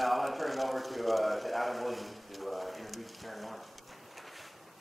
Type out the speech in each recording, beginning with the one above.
Now, I'm going to turn it over to, uh, to Adam Williams to uh, introduce Karen Warren.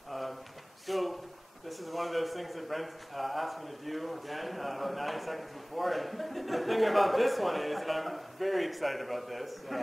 Um, so this is one of those things that Brent uh, asked me to do again uh, about 90 seconds before. And the thing about this one is that I'm very excited about this. Uh,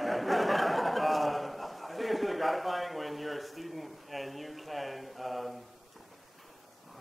um, I think it's really gratifying when you're a student and you can um,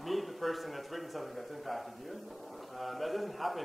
meet the person that's written something that's impacted you. Um, that doesn't happen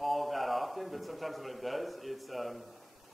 all that often, but sometimes when it does, it's, um,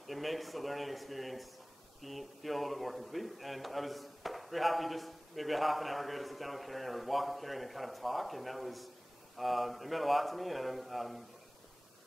it makes the learning experience be, feel a little bit more complete. And I was very happy just maybe a half an hour ago to sit down with Karen or walk with Karen and kind of talk, and that was, um, it meant a lot to me. And um,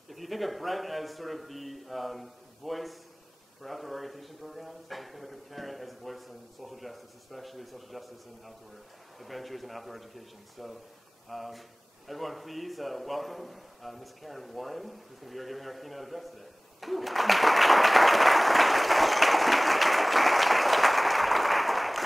if you think of Brent as sort of the um, voice for outdoor orientation programs, you can look at Karen as a voice in social justice, especially social justice and outdoor adventures and outdoor education. So um, everyone please uh, welcome uh, Ms. Karen Warren, who's going to be giving our keynote address today.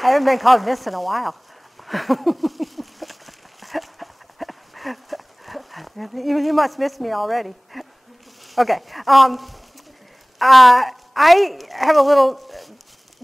I haven't been called Miss in a while. you, you, must miss me already. Okay. Um, uh, I have a little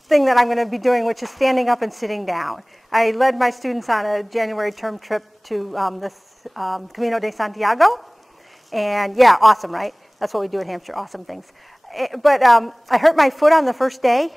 thing that I'm going to be doing, which is standing up and sitting down. I led my students on a January term trip to um, this um, Camino de Santiago. And yeah, awesome, right? That's what we do at Hampshire, awesome things. Eh, but um, I hurt my foot on the first day,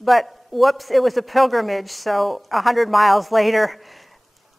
but whoops, it was a pilgrimage, so 100 miles later,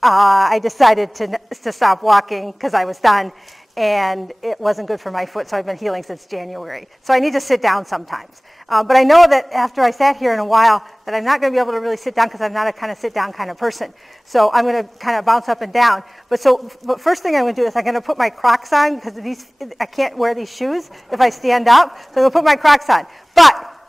uh, I decided to, to stop walking because I was done, and it wasn't good for my foot, so I've been healing since January. So I need to sit down sometimes. Uh, but I know that after I sat here in a while, that I'm not going to be able to really sit down because I'm not a kind of sit down kind of person. So I'm going to kind of bounce up and down. But so, but first thing I'm going to do is I'm going to put my Crocs on because these I can't wear these shoes if I stand up. So I'm going to put my Crocs on. But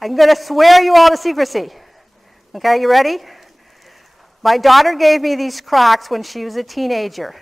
I'm going to swear you all to secrecy. Okay, you ready? My daughter gave me these Crocs when she was a teenager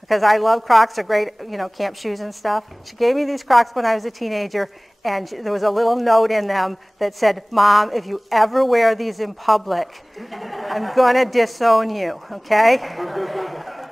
because I love Crocs. They're great, you know, camp shoes and stuff. She gave me these Crocs when I was a teenager, and there was a little note in them that said, Mom, if you ever wear these in public, I'm going to disown you, okay?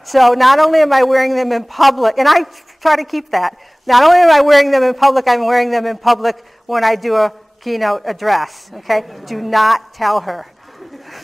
So not only am I wearing them in public, and I try to keep that, not only am I wearing them in public, I'm wearing them in public when I do a keynote address, okay? Do not tell her.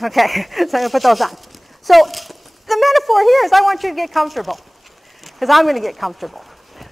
Okay, so I'm going to put those on. So the metaphor here is I want you to get comfortable because I'm going to get comfortable.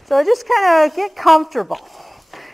So just kind of get comfortable.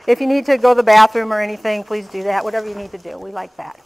If you need to go to the bathroom or anything, please do that. Whatever you need to do. We like that.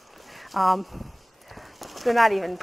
Um, they're not even,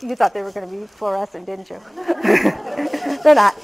you thought they were going to be fluorescent, didn't you? they're not.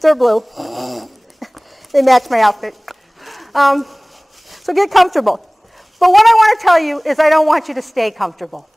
They're blue. they match my outfit. Um, so get comfortable. But what I want to tell you is I don't want you to stay comfortable.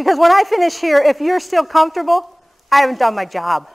Because when I finish here, if you're still comfortable, I haven't done my job.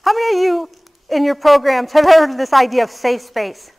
How many of you in your programs have heard of this idea of safe space?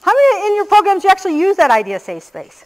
How many in your programs you actually use that idea of safe space?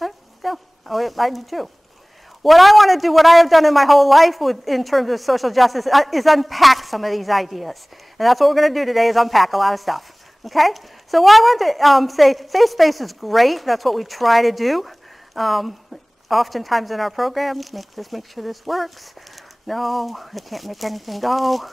Huh? Yeah, oh, I do too. What I want to do, what I have done in my whole life with, in terms of social justice, uh, is unpack some of these ideas. And that's what we're going to do today is unpack a lot of stuff. Okay? So I want to um, say, safe space is great. That's what we try to do. Um, oftentimes in our programs, make this, make sure this works. No, I can't make anything go.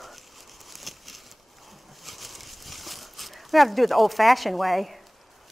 We have to do it the old-fashioned way.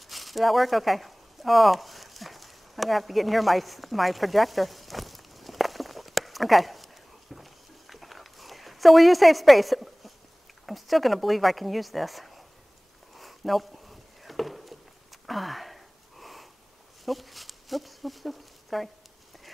Does that work? Okay. Oh, I'm gonna have to get near my my projector. Okay. So we use safe space. I'm still gonna believe I can use this. Nope. Ah. Oops, oops, oops, oops, sorry.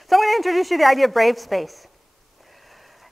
So I'm going to introduce you to the idea of brave space.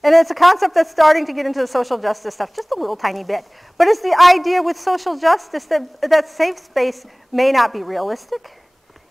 And it's a concept that's starting to get into the social justice stuff, just a little tiny bit. But it's the idea with social justice that, that safe space may not be realistic.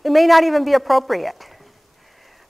It may not even be appropriate.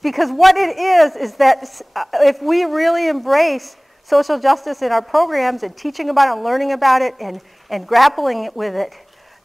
Because what it is, is that uh, if we really embrace social justice in our programs and teaching about it and learning about it and, and grappling with it,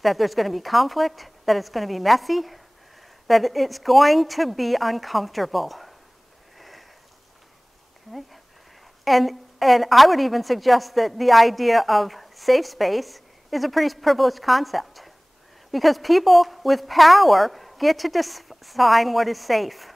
that there's going to be conflict, that it's going to be messy, that it's going to be uncomfortable. Okay? And, and I would even suggest that the idea of safe space is a pretty privileged concept because people with power get to decide what is safe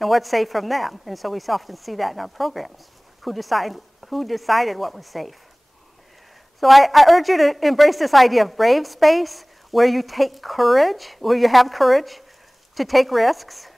and what's safe from them. And so we often see that in our programs. Who, decide, who decided what was safe? So I, I urge you to embrace this idea of brave space, where you take courage, where you have courage to take risks,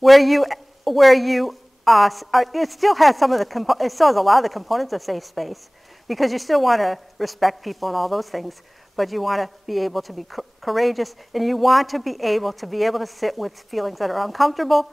where you, where you, uh, uh, it still has some of the, compo- it still has a lot of the components of safe space, because you still want to respect people and all those things, but you want to be able to be co- courageous, and you want to be able to be able to sit with feelings that are uncomfortable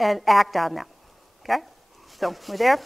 and act on them. Okay? So we're there?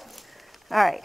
All right.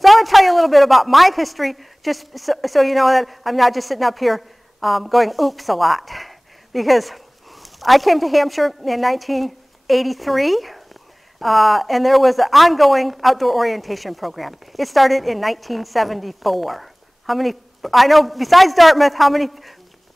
So I want to tell you a little bit about my history, just so, so you know that I'm not just sitting up here um, going oops a lot. Because I came to Hampshire in 1983, uh, and there was an ongoing outdoor orientation program. It started in 1974. How many, I know besides Dartmouth, how many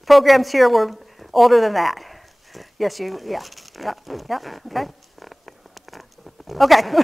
programs here were older than that? Yes, you, yeah, yeah, yeah, okay. Okay.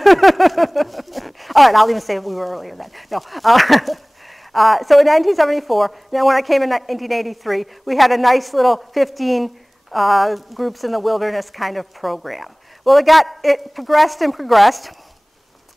All right, I'll even say we were earlier then. No. Uh, uh, so in 1974, then when I came in 1983, we had a nice little 15 uh, groups in the wilderness kind of program. Well, it got, it progressed and progressed,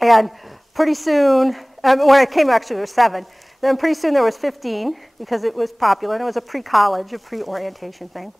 and pretty soon, um, when I came actually there were seven, then pretty soon there was 15 because it was popular, and it was a pre-college, a pre-orientation thing.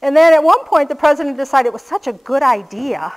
And then at one point, the president decided it was such a good idea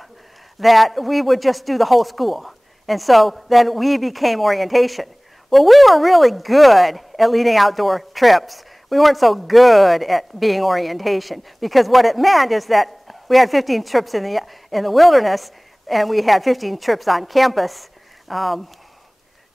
that we would just do the whole school. And so then we became orientation. Well, we were really good at leading outdoor trips. We weren't so good at being orientation because what it meant is that we had 15 trips in the, in the wilderness and we had 15 trips on campus um,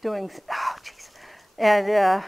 doing, oh, jeez. And uh,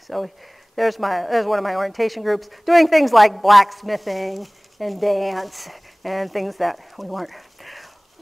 so there's, my, there's one of my orientation groups doing things like blacksmithing and dance and things that we weren't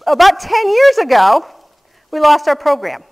about 10 years ago, we lost our program.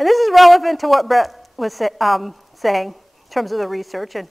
And this is relevant to what Brent was say, um, saying in terms of the research, and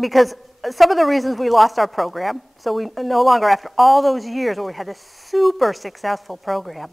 because some of the reasons we lost our program, so we no longer, after all those years where we had this super successful program,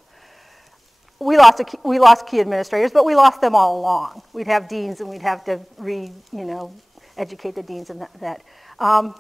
we lost, a, key- we lost key administrators, but we lost them all along. We'd have deans and we'd have to re, you know, educate the deans and that. that. Um,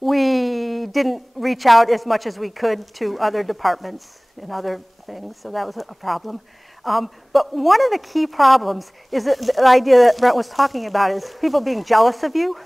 we didn't reach out as much as we could to other departments and other things, so that was a problem. Um, but one of the key problems is the idea that Brent was talking about is people being jealous of you,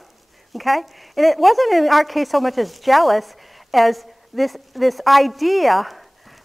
okay? And it wasn't in our case so much as jealous as this, this idea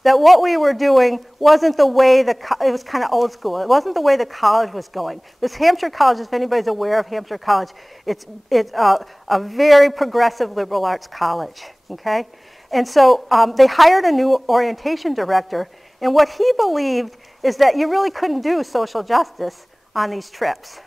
that what we were doing wasn't the way the, it was kind of old school. It wasn't the way the college was going. This Hampshire College, if anybody's aware of Hampshire College, it's, it's a, a very progressive liberal arts college, okay? And so um, they hired a new orientation director, and what he believed is that you really couldn't do social justice on these trips.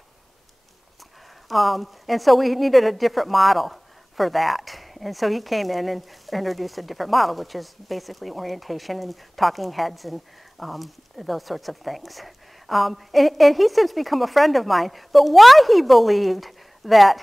Um, and so we needed a different model for that. And so he came in and introduced a different model, which is basically orientation and talking heads and um, those sorts of things. Um, and, and he's since become a friend of mine. But why he believed that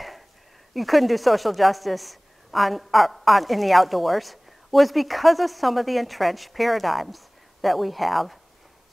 you couldn't do social justice on, on, in the outdoors was because of some of the entrenched paradigms that we have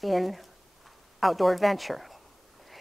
in outdoor adventure.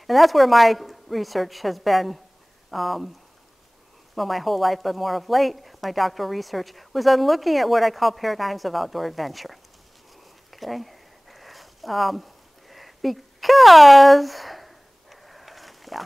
And that's where my research has been um, well, my whole life, but more of late, my doctoral research was on looking at what I call paradigms of outdoor adventure. Okay? Um, because, yeah,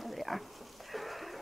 there they are.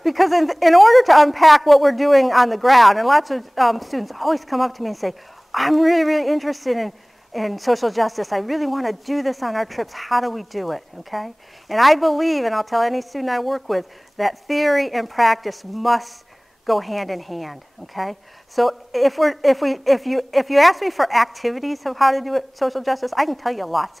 Because in, in order to unpack what we're doing on the ground, and lots of um, students always come up to me and say, I'm really, really interested in, in social justice. I really want to do this on our trips. How do we do it? Okay? And I believe, and I'll tell any student I work with, that theory and practice must go hand in hand. Okay? So if, we're, if, we, if, you, if you ask me for activities of how to do it, social justice, I can tell you lots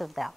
of them.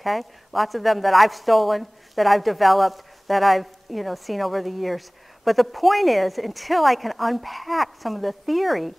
Okay? Lots of them that I've stolen, that I've developed, that I've you know, seen over the years. But the point is, until I can unpack some of the theory,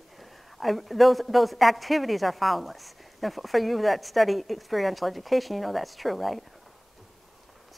I, those, those activities are foundless. And for, you that study experiential education, you know that's true, right?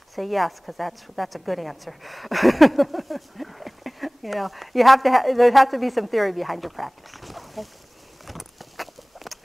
Say yes, because that's, that's a good answer. you know, you have to ha- there has to be some theory behind your practice. Okay?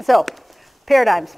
So, paradigms.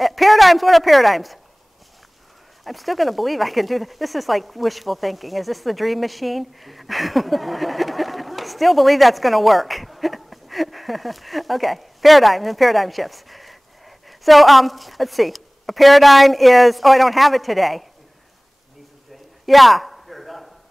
Uh, paradigms, what are paradigms? I'm still going to believe I can do this. This is like wishful thinking. Is this the dream machine? still believe that's going to work. okay, paradigms and paradigm shifts. So um, let's see. a paradigm is, oh, I don't have it today. Yeah.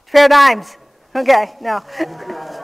Paradigms. Okay, no.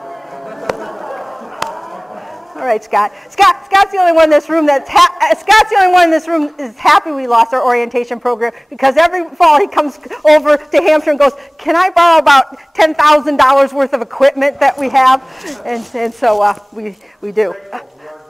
All right, Scott. Scott. Scott's the only one in this room that's ha- uh, Scott's the only one in this room is happy we lost our orientation program because every fall he comes over to Hampshire and goes, "Can I borrow about ten thousand dollars worth of equipment that we have?" And, and so uh, we we do.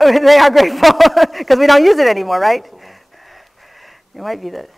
They are grateful because we don't use it anymore, right? It might be that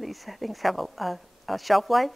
these things have a, a, a shelf life.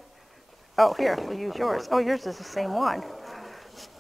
Oh, here, we'll use yours. Oh, yours is the same one.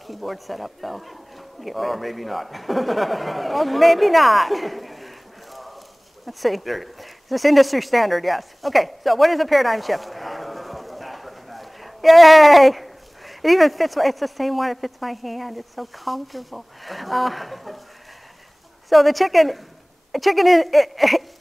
Keyboard setup, though. Get rid Or of- maybe not. Well, maybe not. Let's see. There you go. Is this industry standard? Yes. Okay, so what is a paradigm shift? Yay! It even fits, my- it's the same one, it fits my hand. It's so comfortable. Uh, So the chicken, chicken is,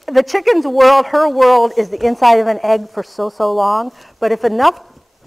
the chicken's world, her world is the inside of an egg for so, so long. But if enough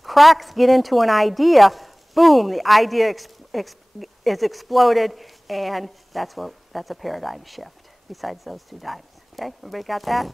cracks get into an idea, boom, the idea ex, ex, is exploded, and that's what that's a paradigm shift. Besides those two dimes, okay, everybody got that?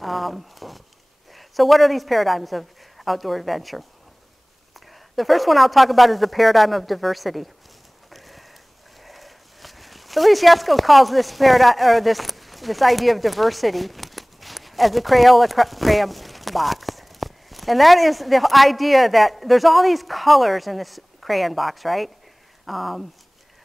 Um, so what are these paradigms of outdoor adventure? The first one I'll talk about is the paradigm of diversity. Felice Yeskel calls this paradigm or this this idea of diversity as the Crayola crayon box. And that is the idea that there's all these colors in this crayon box, right? Um,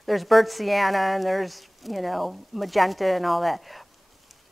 there's burnt sienna and there's, you know, magenta and all that.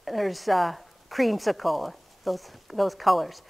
There's uh, creamsicle, those, those colors.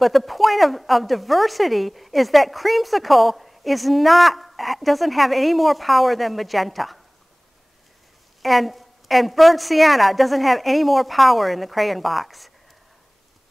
But the point of, of diversity is that creamsicle is not, doesn't have any more power than magenta. And, and burnt sienna doesn't have any more power in the crayon box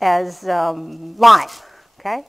as um, lime, okay?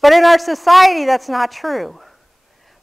But in our society, that's not true.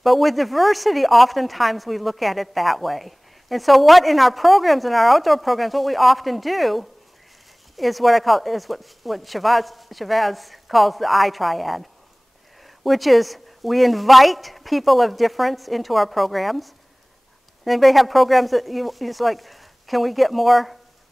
But with diversity, oftentimes we look at it that way. And so what in our programs, in our outdoor programs, what we often do is what I call, is what, what Chavez, Chavez calls the I triad, which is we invite people of difference into our programs. Anybody have programs that you, it's like, can we get more,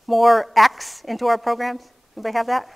more X into our programs? Anybody have that?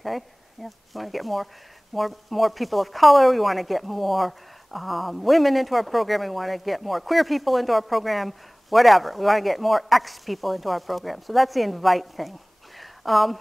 Okay, yeah, we want to get more, more, more people of color. We want to get more um, women into our program. We want to get more queer people into our program. Whatever. We want to get more X people into our program. So that's the invite thing. Um,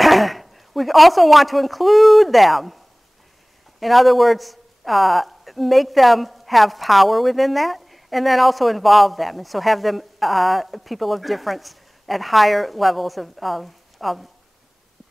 we also want to include them. In other words, uh, make them have power within that, and then also involve them. And so have them, uh, people of difference at higher levels of, of, of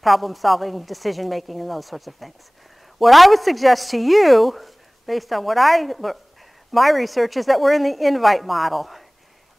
problem solving, decision making, and those sorts of things. What I would suggest to you, based on what I, my research, is that we're in the invite model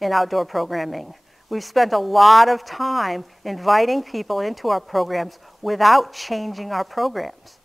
in outdoor programming. We've spent a lot of time inviting people into our programs without changing our programs.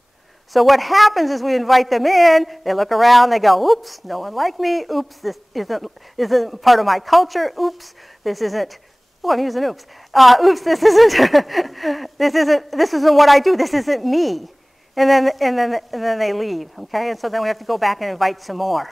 So what happens is we invite them in, they look around, they go, oops, no one like me, oops, this isn't, isn't part of my culture, oops, this isn't, oh, I'm using oops, uh, oops, this isn't, this isn't, this isn't what I do, this isn't me. And then, and, then, and then they leave, okay? And so then we have to go back and invite some more,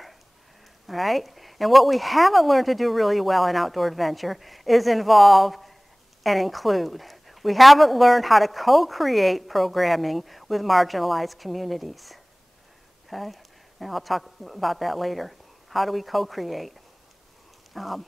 all right? And what we haven't learned to do really well in outdoor adventure is involve and include. We haven't learned how to co-create programming with marginalized communities. Okay? And I'll talk about that later. How do we co-create? Um,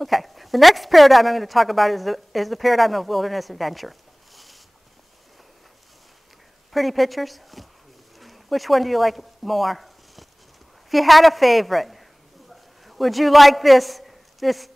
okay. The next paradigm I'm going to talk about is the, is the paradigm of wilderness adventure. Pretty pictures? Which one do you like more? If you had a favorite, would you like this, this,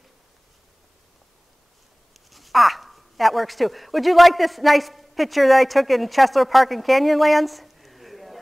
ah, that works too. Would you like this nice picture that I took in Chesler Park and Canyonlands?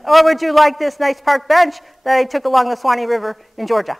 Or would you like this nice park bench that I took along the Swanee River in Georgia?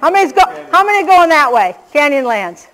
How many's go, how many going that way? Canyonlands.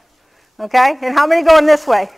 Okay? And how many going this way?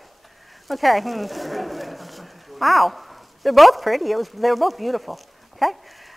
Okay. Hmm. Wow. They're both pretty. It was, they were both beautiful. Okay?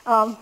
Um,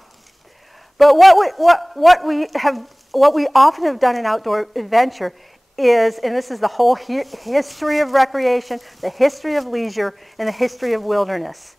but what we, what, what we have, what we often have done in outdoor adventure is, and this is the whole hi- history of recreation, the history of leisure, and the history of wilderness.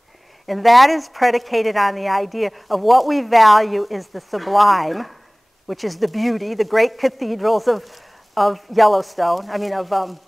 And that is predicated on the idea of what we value is the sublime, which is the beauty, the great cathedrals of, of Yellowstone, I mean of um,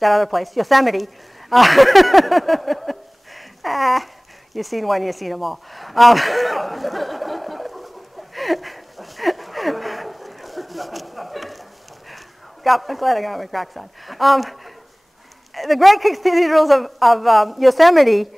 that other place, Yosemite. Uh, ah, you've seen one, you've seen them all. Um, got, I'm glad I got my Crocs on. Um, the great cathedrals of, of um, Yosemite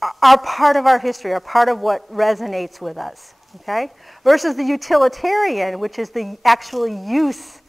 are part of our history, are part of what resonates with us, okay? Versus the utilitarian, which is the actual use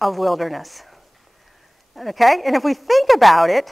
of wilderness, okay? And if we think about it,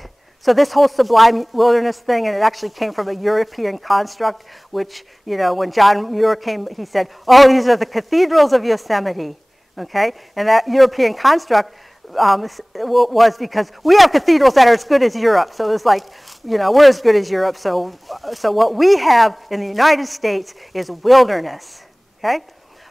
so this whole sublime wilderness thing, and it actually came from a European construct, which, you know, when John Muir came, he said, oh, these are the cathedrals of Yosemite, okay? And that European construct um, was because we have cathedrals that are as good as Europe. So it's like, you know, we're as good as Europe. So, so what we have in the United States is wilderness, okay?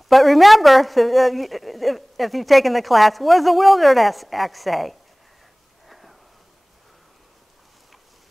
But remember, if you've taken the class, what does the Wilderness Act say?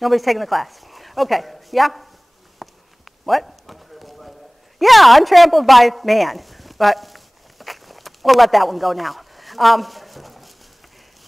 Nobody's taking the class. Okay, yeah? What? Yeah, untrampled by man. But we'll let that one go now. Um,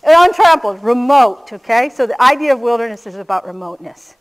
untrampled, remote, okay? So the idea of wilderness is about remoteness.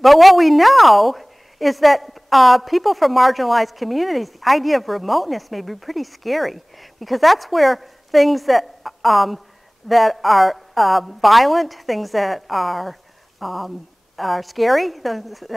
But what we know is that uh, people from marginalized communities, the idea of remoteness may be pretty scary because that's where things that, um, that are uh, violent, things that are, um, are scary,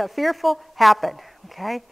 fearful, happen, okay?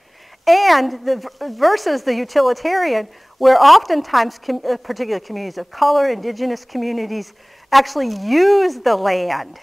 And the, versus the utilitarian, where oftentimes com- uh, particular communities of color, indigenous communities, actually use the land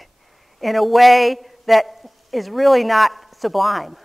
in a way that is really not sublime.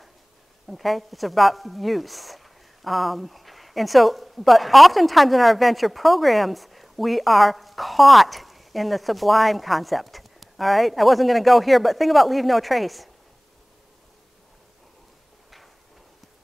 Okay? It's about use. Um, and so, but oftentimes in our venture programs, we are caught in the sublime concept. All right? I wasn't going to go here, but think about leave no trace.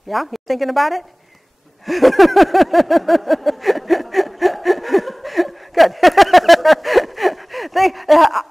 Yeah? You thinking about it? Good. I'm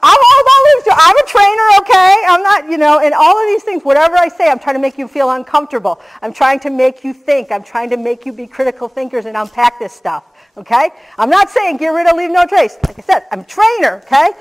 all about I'm a trainer, okay? I'm not, you know, and all of these things, whatever I say, I'm trying to make you feel uncomfortable. I'm trying to make you think. I'm trying to make you be critical thinkers and unpack this stuff, okay? I'm not saying get rid of leave no trace. Like I said, I'm a trainer, okay?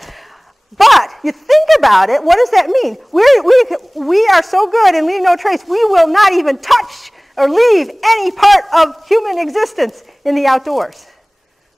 But you think about it, what does that mean? We're, we, we are so good and leave no trace, we will not even touch or leave any part of human existence in the outdoors.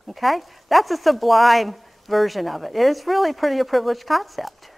Okay? That's a sublime version of it. It's really pretty a privileged concept,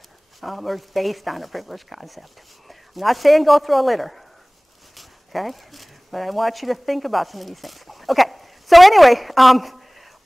um, or based on a privileged concept. I'm not saying go throw a litter, okay? But I want you to think about some of these things. Okay, so anyway, um,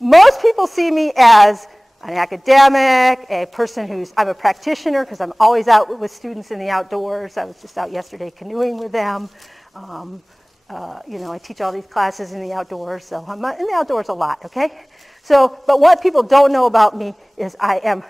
most people see me as an academic, a person who's, I'm a practitioner because I'm always out with students in the outdoors. I was just out yesterday canoeing with them. Um, uh, you know, I teach all these classes in the outdoors, so I'm in the outdoors a lot, okay? So, but what people don't know about me is I am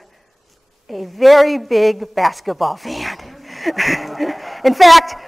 a very big basketball fan. in fact,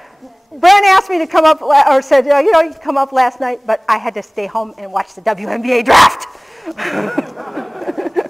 Brent asked me to come up, or said, uh, you know, you come up last night, but I had to stay home and watch the WNBA draft.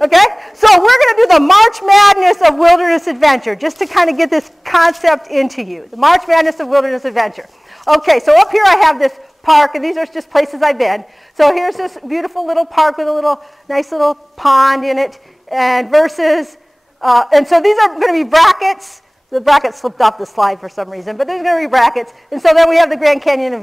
okay? So we're going to do the March Madness of Wilderness Adventure, just to kind of get this concept into you. The March Madness of Wilderness Adventure. Okay, so up here I have this park, and these are just places I've been. So here's this beautiful little park with a little nice little pond in it, and versus, uh, and so these are going to be brackets. The bracket slipped off the slide for some reason, but there's going to be brackets. And so then we have the Grand Canyon of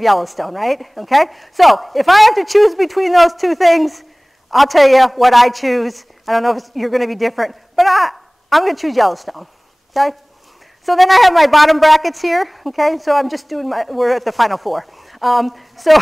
Yellowstone, right? Okay? So if I have to choose between those two things, I'll tell you what I choose. I don't know if you're going to be different, but I, I'm going to choose Yellowstone. Okay? So then I have my bottom brackets here. Okay? So I'm just doing my, we're at the final four. Um, so we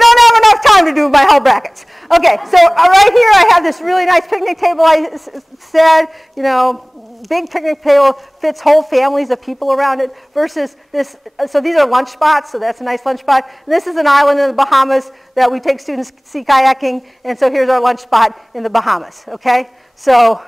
don't have enough time to do my whole brackets. Okay, so uh, right here I have this really nice picnic table. I said, you know, big picnic table fits whole families of people around it versus this. Uh, so these are lunch spots, so that's a nice lunch spot. And this is an island in the Bahamas that we take students sea kayaking, and so here's our lunch spot in the Bahamas. Okay, so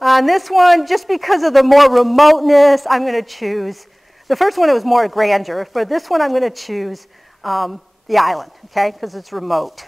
on this one, just because of the more remoteness, I'm going to choose, the first one it was more grandeur. For this one, I'm going to choose um, the island, okay, because it's remote.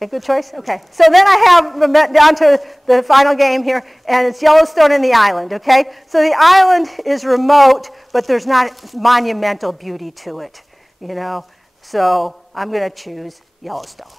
A good choice? Okay. So then I have down to the final game here, and it's Yellowstone and the island, okay? So the island is remote, but there's not monumental beauty to it, you know? So I'm going to choose Yellowstone.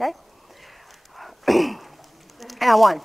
Okay? and I won.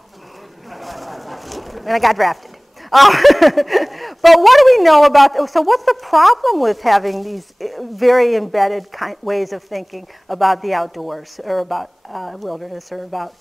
And I got drafted. Uh, but what do we know about, so what's the problem with having these uh, very embedded kind, ways of thinking about the outdoors or about uh, wilderness or about,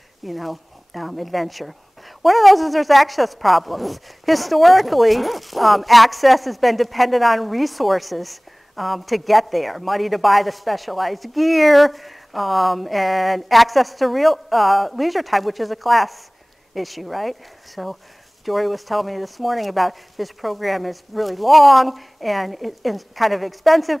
you know, um, adventure? One of those is there's access problems. Historically, um, access has been dependent on resources um, to get there, money to buy the specialized gear, um, and access to real uh, leisure time, which is a class issue, right? So Jory was telling me this morning about this program is really long and it's kind of expensive,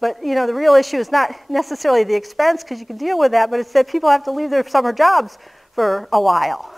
but you know the real issue is not necessarily the expense because you can deal with that, but it's that people have to leave their summer jobs for a while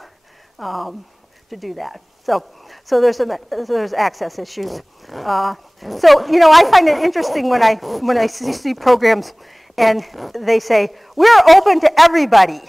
um, to do that. So, so there's some, so there's access issues. Uh, so you know I find it interesting when I when I see, see programs and they say we're open to everybody.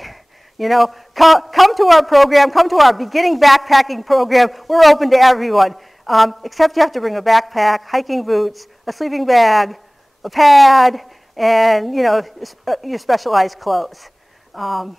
You know, come, come to our program, come to our beginning backpacking program. We're open to everyone, um, except you have to bring a backpack, hiking boots, a sleeping bag, a pad, and you know uh, your specialized clothes. Um,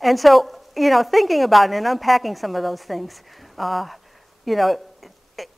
and so, you know, thinking about it and unpacking some of those things, uh, you know,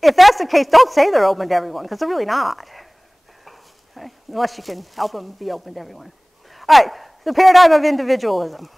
if that's the case, don't say they're open to everyone because they're really not. Okay? Unless you can help them be open to everyone. All right, the paradigm of individualism.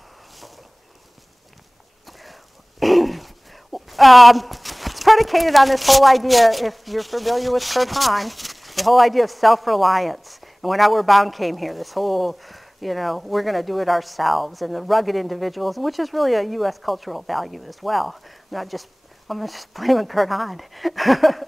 Um, it's predicated on this whole idea, if you're familiar with Kurt Hahn, the whole idea of self-reliance. And when Outward Bound came here, this whole, you know, we're going to do it ourselves, and the rugged individuals, which is really a U.S. cultural value as well. not just, I'm just blaming Kurt Hahn.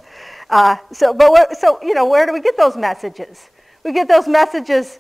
uh, so, but what, so, you know, where do we get those messages? We get those messages,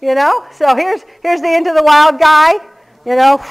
you know. So here's here's the into the wild guy, you know.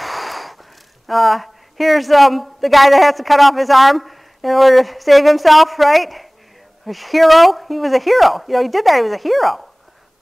Uh, Here's um, the guy that has to cut off his arm in order to save himself, right? A hero. He was a hero. You know, he did that. He was a hero.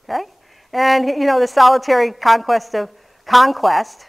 Okay? And, you know, the solitary conquest of conquest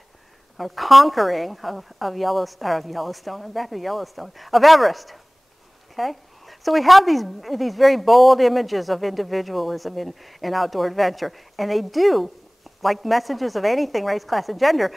or conquering of, of, Yellowstone, of Yellowstone, back to Yellowstone, of Everest. Okay? So we have these, these very bold images of individualism in, in outdoor adventure. And they do, like messages of anything, race, class, and gender,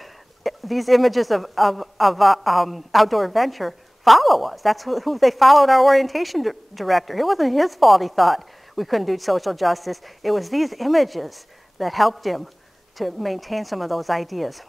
these images of, of, of uh, um, outdoor adventure follow us. That's who, who they followed our orientation di director. It wasn't his fault he thought we couldn't do social justice. It was these images that helped him to maintain some of those ideas.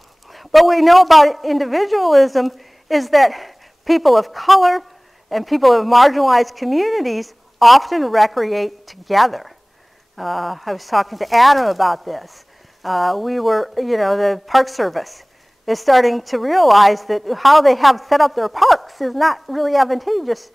But what we know about individualism is that people of color and people of marginalized communities often recreate together. Uh, I was talking to Adam about this. Uh, we were, you know, the Park Service is starting to realize that how they have set up their parks is not really advantageous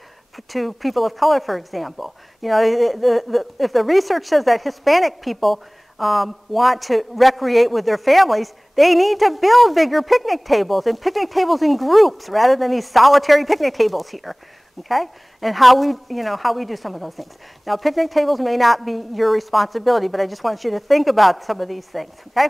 to people of color, for example. You know, the, the, if the research says that Hispanic people um, want to recreate with their families, they need to build bigger picnic tables and picnic tables in groups rather than these solitary picnic tables here. Okay? And how we, you know, how we do some of those things. Now, picnic tables may not be your responsibility, but I just want you to think about some of these things. Okay?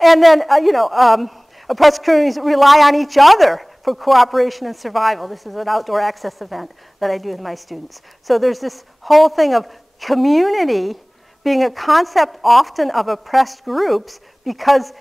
And then, uh, you know, um, Oppressed communities rely on each other for cooperation and survival. This is an outdoor access event that I do with my students. So there's this whole thing of community being a concept often of oppressed groups because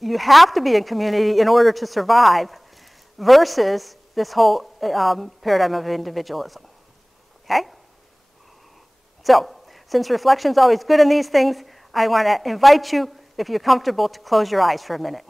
you have to be in community in order to survive versus this whole um, paradigm of individualism. Okay? So, since reflection is always good in these things, I want to invite you, if you're comfortable, to close your eyes for a minute.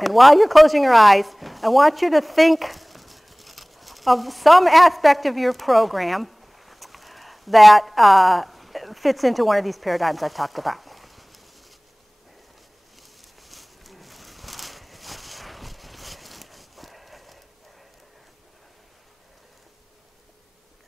And while you're closing your eyes, I want you to think of some aspect of your program that uh, fits into one of these paradigms I've talked about.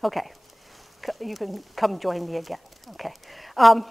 Okay, you can come join me again. Okay. Um,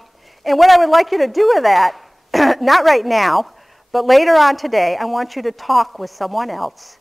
and what I would like you to do with that, not right now, but later on today, I want you to talk with someone else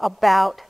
about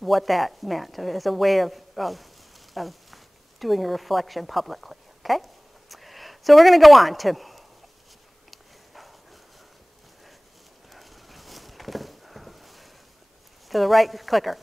what that meant as a way of, of, of doing a reflection publicly. Okay? So we're going to go on to to the right clicker.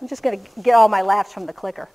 I'm just going to get all my laughs from the clicker.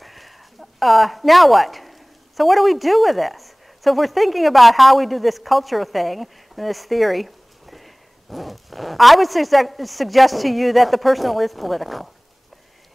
Uh, now what? So what do we do with this? So if we're thinking about how we do this cultural thing and this theory, I would suggest, suggest to you that the personal is political.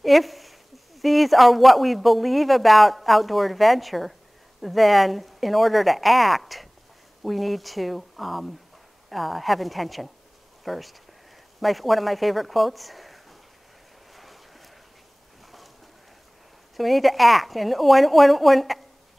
If these are what we believe about outdoor adventure, then in order to act, we need to um, uh, have intention first. My, one of my favorite quotes. So we need to act. And when, when, when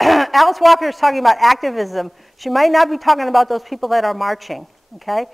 Alice Walker is talking about activism, she might not be talking about those people that are marching, okay?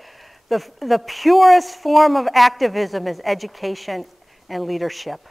The, the purest form of activism is education and leadership.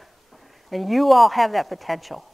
And you all have that potential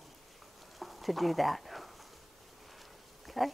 to do that. Okay?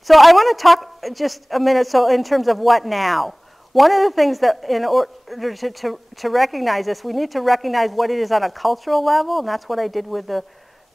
So I want to talk just a minute so in terms of what now. One of the things that in order to, to, to recognize this, we need to recognize what it is on a cultural level, and that's what I did with the,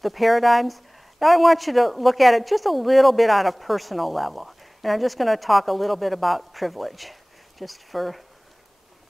the paradigms. Now I want you to look at it just a little bit on a personal level. And I'm just going to talk a little bit about privilege, just for,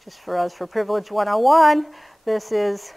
just for us, for Privilege 101. This is,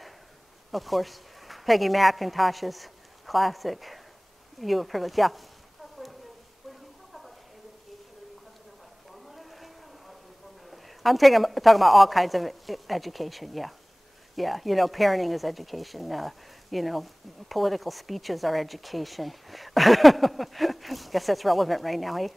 of course, Peggy McIntosh's classic view of privilege. Yeah? I'm taking, talking about all kinds of education, yeah. Yeah, you know, parenting is education. Uh, you know, political speeches are education. I Guess that's relevant right now, eh?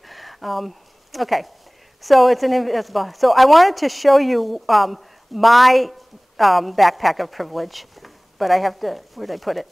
Um, okay, so it's an invisible. So I wanted to show you um, my um, backpack of privilege, but I have to, where did I put it?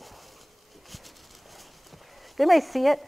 Did anybody see it?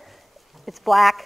It's black.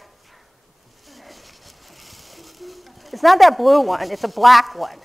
It's not that blue one, it's a black one.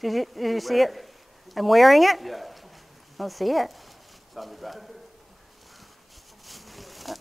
Did you, did you see it? I'm wearing it? Yeah, I don't see it. it's on your back.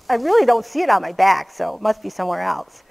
I really don't see it on my back, so it must be somewhere else.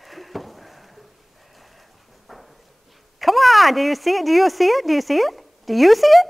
Come on, do you see it? Do you see it? Do you see it? Do you see it?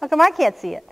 How come I can't see it?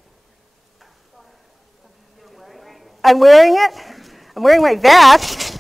I'm wearing it. I'm wearing my vest.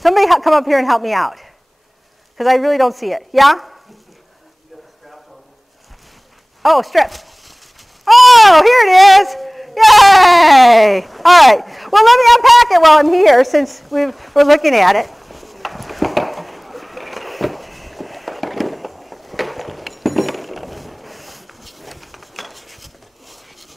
Somebody come up here and help me out, because I really don't see it. Yeah? Oh, strip. Oh, here it is. Yay! All right. Well, let me unpack it while I'm here since we've, we're looking at it.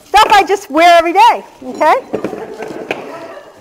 Stuff I just wear every day, okay?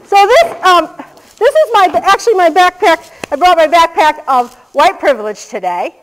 So this, um, this is my, actually my backpack, I brought my backpack of white privilege today,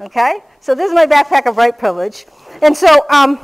okay? So this is my backpack of white privilege. And so, um,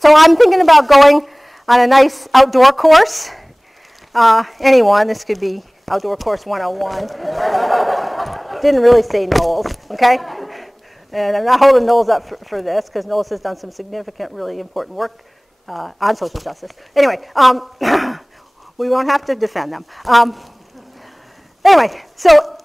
so I'm thinking about going on a nice outdoor course. Uh, anyone, this could be Outdoor Course 101. Didn't really say NOLS, okay? And I'm not holding NOLS up for, for this because NOLS has done some significant, really important work uh, on social justice. Anyway, um, we won't have to defend them. Um, anyway, so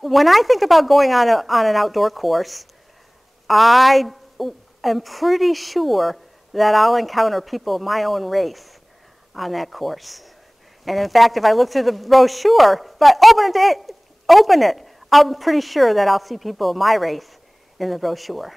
when I think about going on, a, on an outdoor course, I am pretty sure that I'll encounter people of my own race on that course. And in fact, if I look through the brochure, if I open it, open it, I'm pretty sure that I'll see people of my race in the brochure.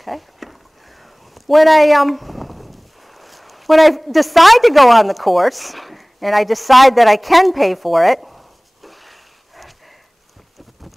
Okay? When I, um, when I decide to go on the course, and I decide that I can pay for it,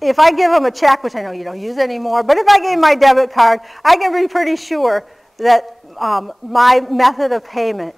if I give them a check, which I know you don't use anymore, but if I gave my debit card, I can be pretty sure that um, my method of payment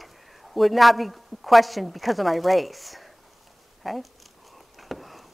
would not be questioned because of my race. Okay?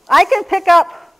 I can pick up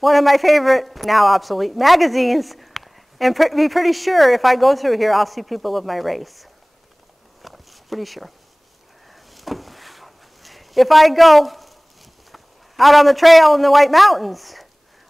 one of my favorite, now obsolete, magazines and pr- be pretty sure if I go through here, I'll see people of my race. Pretty sure. If I go out on the trail in the White Mountains,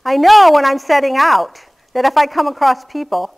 I know when I'm setting out that if I come across people,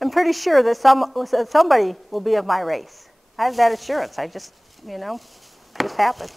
I'm pretty sure that some, that somebody will be of my race. I have that assurance. I just, you know, just happened.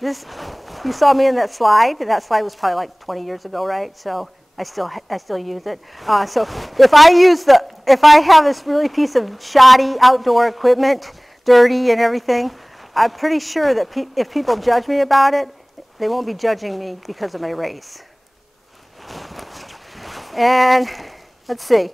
This, you saw me in that slide, and that slide was probably like 20 years ago, right? So I still, I still use it. Uh, so if I use the, if I have this really piece of shoddy outdoor equipment, dirty and everything, I'm pretty sure that pe- if people judge me about it, they won't be judging me because of my race. And let's see.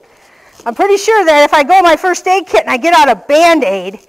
I'm pretty sure that if I go my first aid kit and I get out a Band-Aid,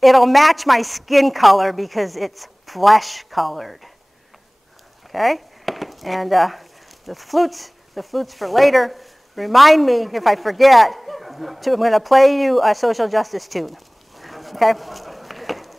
it'll match my skin color because it's flesh colored. Okay? And uh, the flutes, the flutes for later, remind me if I forget, to, I'm going to play you a social justice tune. Okay?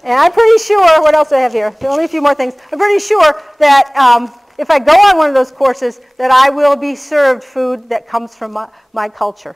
And I'm pretty sure, what else do I have here? There are only a few more things. I'm pretty sure that um, if I go on one of those courses, that I will be served food that comes from my, my culture.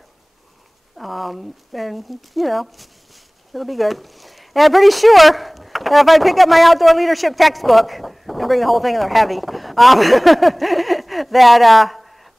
Um, and, you know, it'll be good. And I'm pretty sure that if I pick up my outdoor leadership textbook, and bring the whole thing, they're heavy, um, that uh,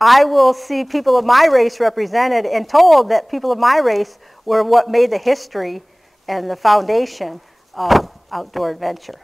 I will see people of my race represented and told that people of my race were what made the history and the foundation outdoor adventure.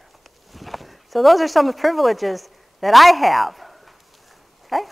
So those are some of the privileges that I have. Okay?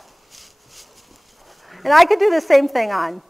And I could do the same thing on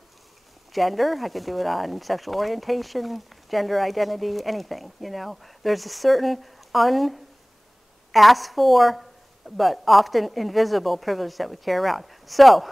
gender. I could do it on sexual orientation, gender identity, anything, you know. There's a certain unasked for but often invisible privilege that we carry around. So,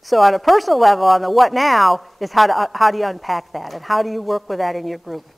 so on a personal level, on the what now, is how, to, how do you unpack that and how do you work with that in your group?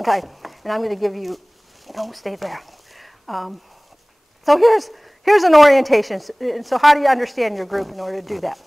Okay, and I'm going to give you, no, stay there. Um, so here's, here's an orientation. So how do you understand your group in order to do that?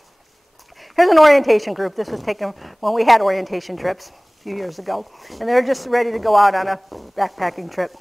Here's an orientation group. This was taken when we had orientation trips a few years ago. And they're just ready to go out on a backpacking trip.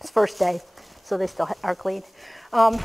It's first day, so they still are clean. Um,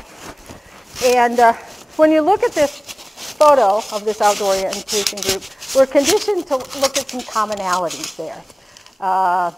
and uh, when you look at this photo of this outdoor orientation group, we're conditioned to look at some commonalities there. Uh,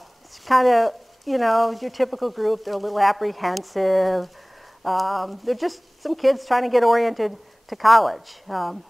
kind of, you know, your typical group. They're a little apprehensive. Um, they're just some kids trying to get oriented to college. Um,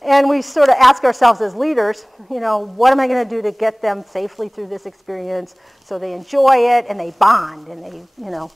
and we sort of ask ourselves as leaders, you know, what am I going to do to get them safely through this experience so they enjoy it and they bond and they, you know,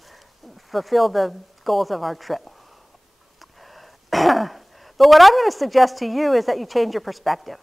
fulfill the goals of our trip. but what I'm going to suggest to you is that you change your perspective.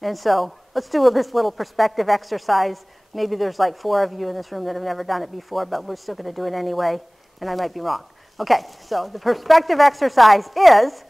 And so let's do this little perspective exercise. Maybe there's like four of you in this room that have never done it before, but we're still going to do it anyway, and I might be wrong. Okay, so the perspective exercise is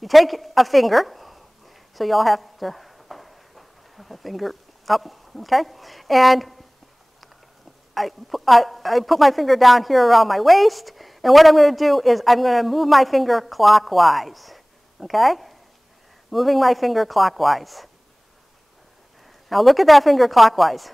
you take a finger, so y'all have to have a finger up, okay? And I, I, I put my finger down here around my waist, and what I'm going to do is I'm going to move my finger clockwise, okay? Moving my finger clockwise. Now look at that finger clockwise.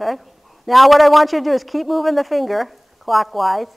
Okay? Now what I want you to do is keep moving the finger clockwise,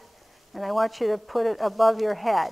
and I want you to put it above your head.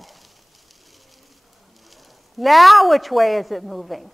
Now which way is it moving?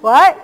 What?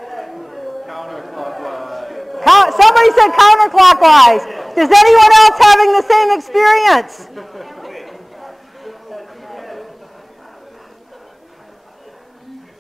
Counterclockwise. somebody said counterclockwise. Does anyone else having the same experience?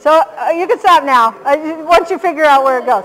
So uh, you can stop now. Uh, once you figure out where it goes,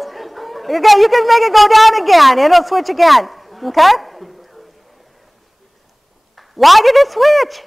you can, you can make it go down again. It'll switch again. Okay? Why did it switch?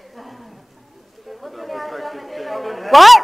What?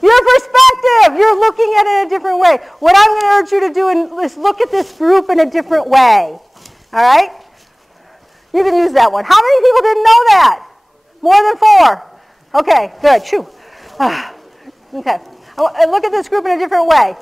Your perspective. You're looking at it a different way. What I'm going to urge you to do is look at this group in a different way. All right? You can use that one. How many people didn't know that? More than four. Okay, good. Shoo. Okay. Look at this group in a different way.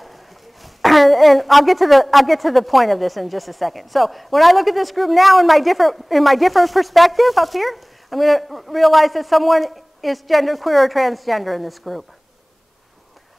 and I'll get to the I'll get to the point of this in just a second. So when I look at this group now in my different in my different perspective up here, I'm going to realize that someone is genderqueer or transgender in this group.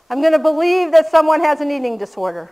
I'm going to believe that someone has an eating disorder.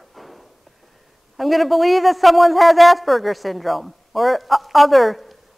I'm going to believe that someone has Asperger's syndrome or other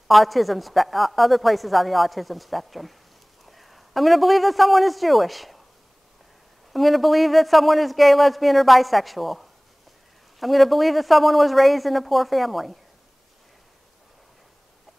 autism uh, other places on the autism spectrum. I'm going to believe that someone is Jewish. I'm going to believe that someone is gay, lesbian, or bisexual. I'm going to believe that someone was raised in a poor family.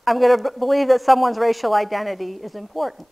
I'm going to believe that someone's racial identity is important.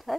Okay?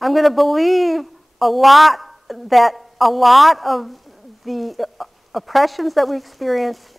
I'm going to believe a lot that a lot of the oppressions that we experience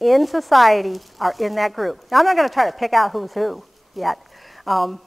in society are in that group. Now, I'm not going to try to pick out who's who yet, um,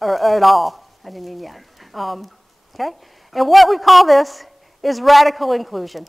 or, or, at all. I didn't mean yet. Um, okay? And what we call this is radical inclusion.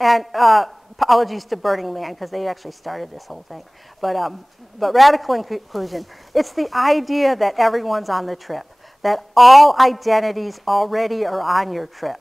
and uh, apologies to Burning Man because they actually started this whole thing. But, um, but radical inclusion, it's the idea that everyone's on the trip, that all identities already are on your trip.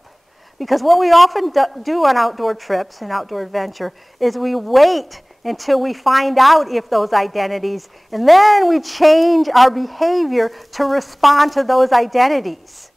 Because what we often do on outdoor trips and outdoor adventure is we wait until we find out if those identities, and then we change our behavior to respond to those identities.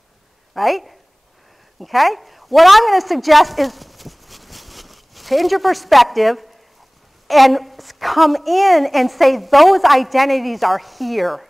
Right? Okay? What I'm going to suggest is change your perspective and come in and say those identities are here.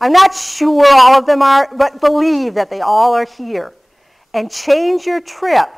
I'm not sure all of them are, but believe that they all are here. And change your trip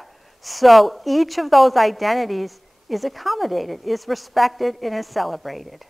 so each of those identities is accommodated, is respected, and is celebrated.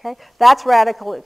Okay? That's radical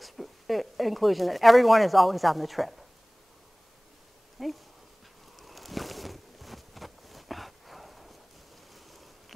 inclusion, that everyone is always on the trip. Okay?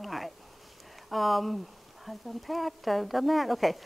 All right. Um, I've unpacked, I've done that. Okay.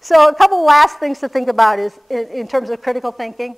So a couple last things to think about is in, in terms of critical thinking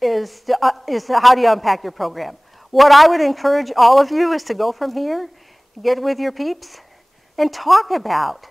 is, to, uh, is how do you unpack your program. What I would encourage all of you is to go from here, get with your peeps, and talk about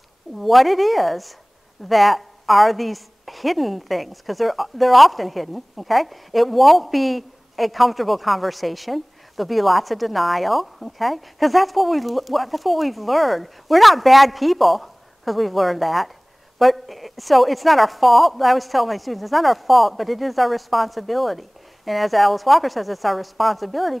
what it is that are these hidden things, because they're, they're often hidden, okay? It won't be a comfortable conversation. There'll be lots of denial, okay? Because that's what we that's what we've learned. We're not bad people because we've learned that. But so it's not our fault. I always tell my students it's not our fault, but it is our responsibility. And as Alice Walker says, it's our responsibility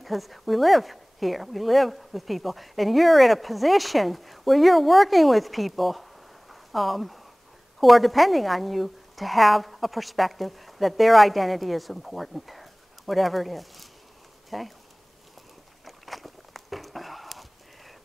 because we live here. We live with people. And you're in a position where you're working with people um, who are depending on you to have a perspective that their identity is important, whatever it is. Okay?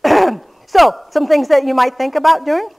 so, some things that you might think about doing.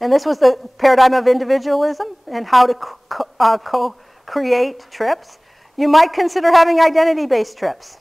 And this was the paradigm of individualism and how to co- uh, co-create trips. You might consider having identity-based trips.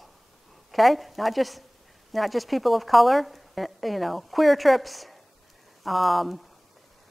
Okay, not just not just people of color. Eh, you know, queer trips. Um,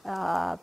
uh,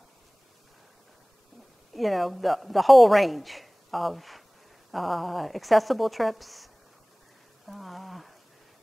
you know, the the whole range of uh, accessible trips. Uh,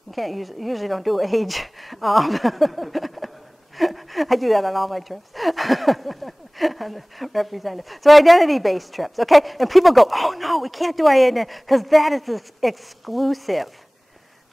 you can't use, usually don't do age. Um, I do that on all my trips. representative. So identity-based trips, okay? And people go, oh no, we can't do identity because that is exclusive.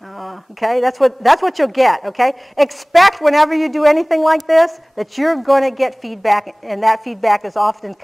Uh, okay, that's what, that's what you'll get, okay? Expect whenever you do anything like this that you're going to get feedback, and that feedback is often,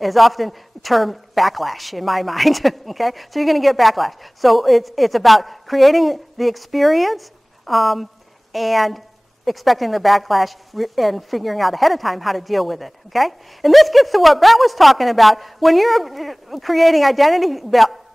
is often termed backlash in my mind, okay? So you're going to get backlash. So it's, it's about creating the experience um, and expecting the backlash and figuring out ahead of time how to deal with it, okay? And this gets to what Brent was talking about. When you're creating identity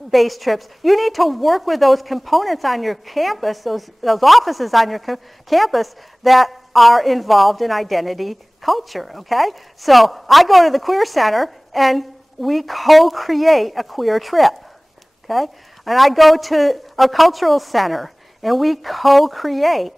based trips, you need to work with those components on your campus, those, those offices on your campus that are involved in identity culture, okay? So I go to the Queer Center and we co-create a queer trip, okay? And I go to a cultural center and we co-create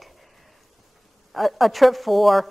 a, a trip for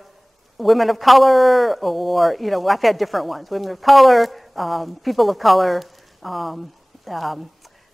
women of color or, you know, I've had different ones, women of color, um, people of color, um, um,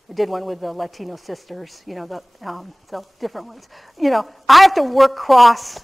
I did one with the Latino sisters, you know, the, um, so different ones. You know, I have to work cross,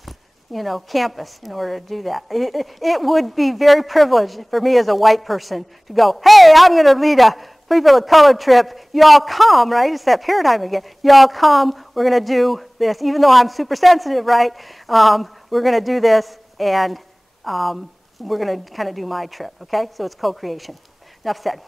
you know, campus in order to do that. It, it would be very privileged for me as a white person to go, hey, I'm going to lead a people of color trip. Y'all come, right? It's that paradigm again. Y'all come. We're going to do this. Even though I'm super sensitive, right? Um, we're going to do this, and um, we're going to kind of do my trip, okay? So it's co-creation. Enough said.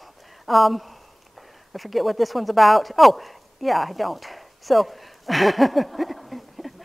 Um, I forget what this one's about. Oh, yeah, I don't. So that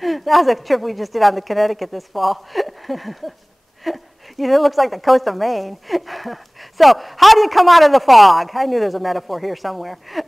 was a trip we just did on the Connecticut this fall. it looks like the coast of Maine. so how do you come out of the fog? I knew there was a metaphor here somewhere.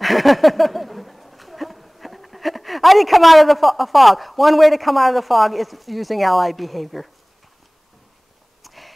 how do you come out of the fo- fog? One way to come out of the fog is using ally behavior.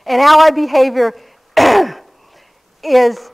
And ally behavior is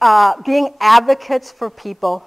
uh, being advocates for people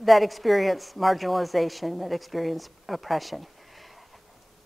that experience marginalization, that experience oppression.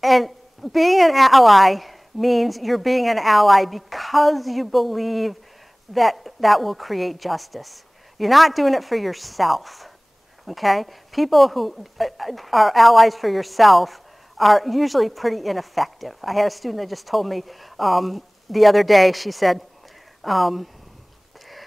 And being an ally means you're being an ally because you believe that that will create justice. You're not doing it for yourself. okay? People who uh, are allies for yourself are usually pretty ineffective. I had a student that just told me um, the other day, she said, um,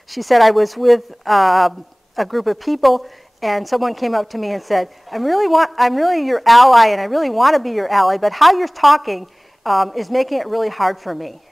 she said, I was with um, a group of people and someone came up to me and said, I'm really, want, I'm really your ally and I really want to be your ally, but how you're talking um, is making it really hard for me.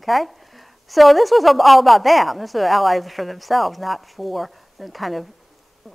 Okay? So this was all about them. This was allies for themselves, not for the kind of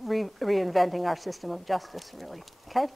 re- reinventing our system of justice, really. Okay?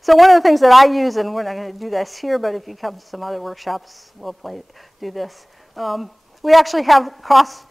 So one of the things that I use, and we're not going to do this here, but if you come to some other workshops, we'll play, do this. Um, we actually have cross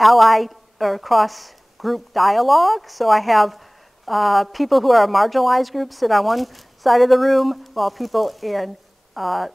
ally or cross group dialogue. So I have uh, people who are marginalized groups sit on one side of the room, while people in, uh,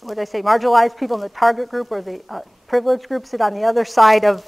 what did I say, marginalized people in the target group or the uh, privileged group sit on the other side of,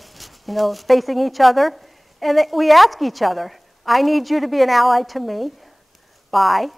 you know, facing each other. And they, we ask each other, I need you to be an ally to me by,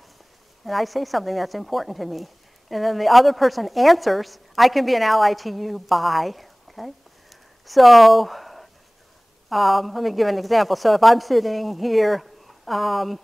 and I say something that's important to me. And then the other person answers, I can be an ally to you by, okay? So um, let me give an example. So if I'm sitting here, um,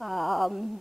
um,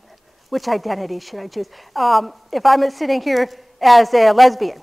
which identity should I choose? Um, if I'm sitting here as a lesbian,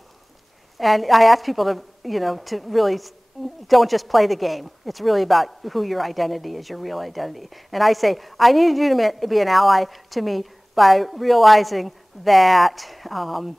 and I ask people to, you know, to really don't just play the game. It's really about who your identity is, your real identity. And I say, I need you to be an ally to me by realizing that um,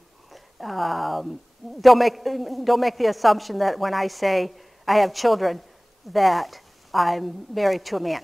um, don't make don't make the assumption that when I say I have children that I'm married to a man.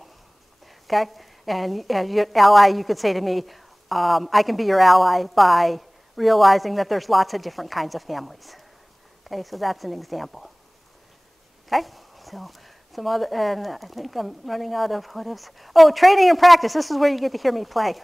Okay? And as your ally, you could say to me, um, I can be your ally by realizing that there's lots of different kinds of families. Okay, so that's an example. Okay, so some other, and I think I'm running out of what oh, training and practice. This is where you get to hear me play.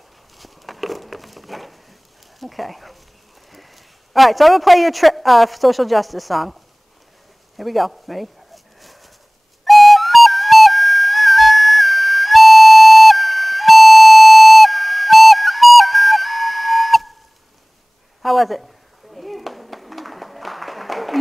Okay. All right, so I'm going to play you a uh, social justice song. Here we go. Ready?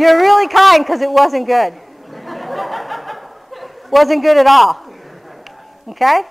You're really kind because it wasn't good. wasn't good at all. Okay?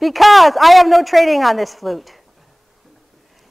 Because I have no training on this flute.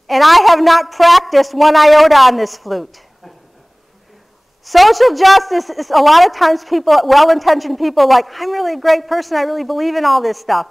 And I have not practiced one iota on this flute. Social justice is a lot of times people, well-intentioned people like, I'm really a great person, I really believe in all this stuff.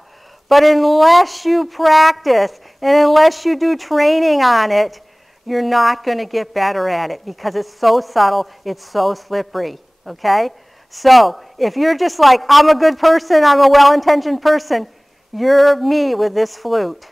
But unless you practice and unless you do training on it, you're not going to get better at it because it's so subtle, it's so slippery, okay? So if you're just like, I'm a good person, I'm a well-intentioned person, you're me with this flute,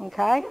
okay?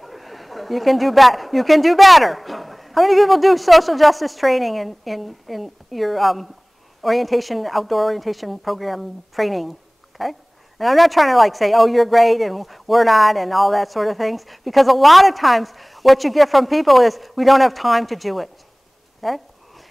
You can do, be- you can do better. How many people do social justice training in, in, in your um, orientation, outdoor orientation program training? And I'm not trying to like say, oh, you're great and we're not and all that sort of things. Because a lot of times what you get from people is, we don't have time to do it. Okay?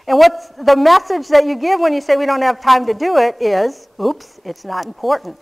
And what's the message that you give when you say we don't have time to do it is, oops, it's not important.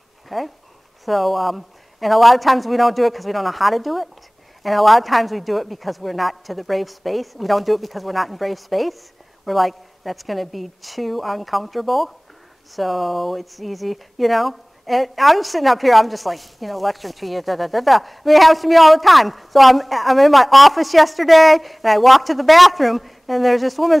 Okay? So, um, and a lot of times we don't do it because we don't know how to do it. And a lot of times we do it because we're not to the brave space. We don't do it because we're not in brave space. We're like, that's going to be too uncomfortable. So it's easy, you know. And I'm sitting up here, I'm just like, you know, lecturing to you, da da da da. I mean, it happens to me all the time. So I'm, I'm in my office yesterday, and I walk to the bathroom, and there's this woman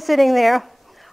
sitting there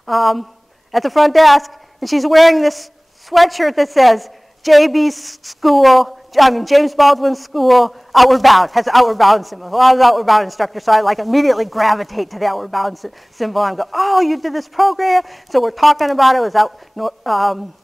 um, at the front desk, and she's wearing this sweatshirt that says JB's school, I mean James Baldwin School, Outward Bound, has an Outward Bound symbol. Well, I was an Outward Bound instructor, so I like immediately gravitate to the Outward Bound symbol. And go, oh, you did this program. So we're talking about it. It was out um,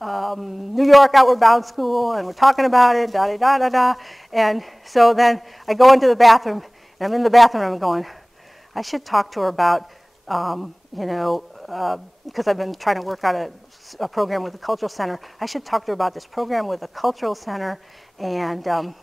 um, New York Outward Bound School, and we're talking about it, da da da da da. And so then I go into the bathroom, and I'm in the bathroom, and I'm going, I should talk to her about, um, you know, because uh, I've been trying to work on a, a, program with the Cultural Center. I should talk to her about this program with the Cultural Center, and um,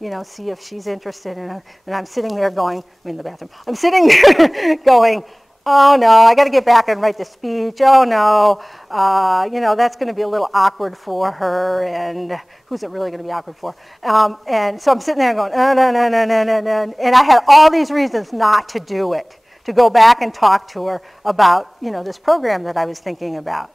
you know, see if she's interested in it. And I'm sitting there going, I'm in the bathroom. I'm sitting there going, oh no, I got to get back and write the speech. Oh no, uh, you know, that's going to be a little awkward for her. And who's it really going to be awkward for? Um, and so I'm sitting there going, oh, no, no, no, no, no, no. And I had all these reasons not to do it, to go back and talk to her about, you know, this program that I was thinking about.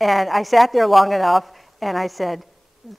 And I sat there long enough and I said,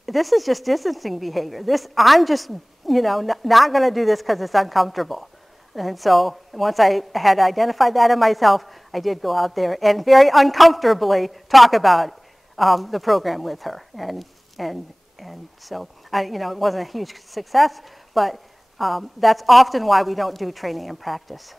this is just distancing behavior. This, I'm just, you know, not going to do this because it's uncomfortable. And so once I had identified that in myself, I did go out there and very uncomfortably talk about um, the program with her. And, and, and so, I, you know, it wasn't a huge success, but um, that's often why we don't do training and practice,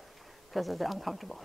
because of the uncomfortable.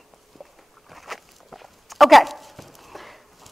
Okay.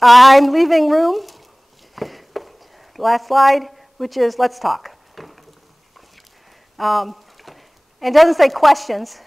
I'm leaving room. Last slide, which is let's talk. Um, and it doesn't say questions,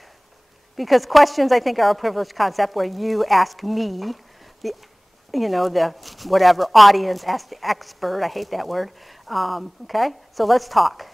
because questions I think are a privileged concept where you ask me, the, you know, the whatever audience, ask the expert. I hate that word. Um, okay, so let's talk.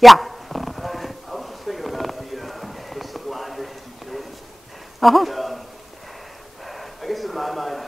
Yeah. Um, I was just thinking about the, uh, the sublime versus utility. Uh huh. And, um, I guess in my mind,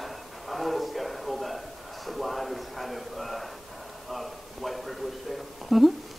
I'm a little skeptical that sublime is kind of uh, a white privilege thing.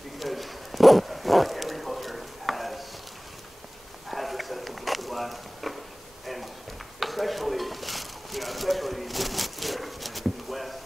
Because I feel like every culture has, has a sense of the sublime. And especially, you know, especially in here in in the West,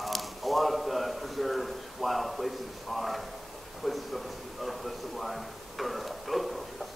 um, a lot of the preserved wild places are places of, the- of the sublime for both cultures.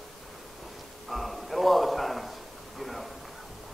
Um, and a lot of the times, you know,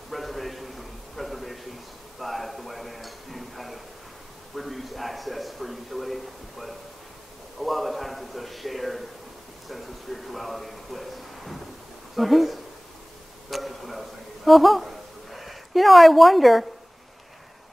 reservations and preservations by the white man do kind of reduce access for utility, but a lot of the times it's a shared sense of spirituality and bliss. So I guess that's just what I was thinking about. Uh-huh. You know, I wonder,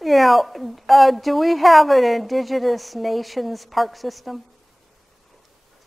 you know, uh, do we have an indigenous nations park system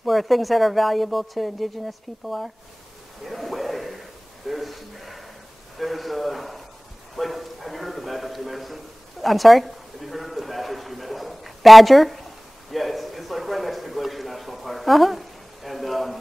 where things that are valuable to indigenous people are? In a way, there's, there's a, like, have you heard of the Badger-Two Medicine? I'm sorry? Have you heard of the Badger Tree Medicine? Badger? Yeah, it's, it's like right next to Glacier National Park. Uh-huh. And um,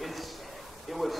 it's, it was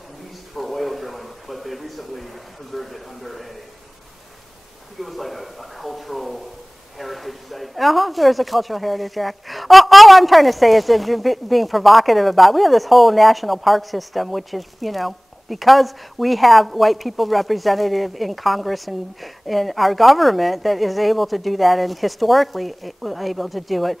leased for oil drilling, but they recently preserved it under a, Was like a, a cultural heritage site. Uh-huh, there is a Cultural Heritage Act. All, all I'm trying to say is that you're being provocative about, it. we have this whole national park system, which is, you know, because we have white people representative in Congress and in our government that is able to do that and historically able to do it.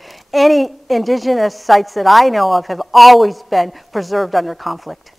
Any indigenous sites that I know of have always been preserved under conflict,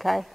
okay?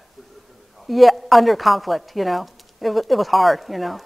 Yeah, under conflict, you know. It it was hard, you know,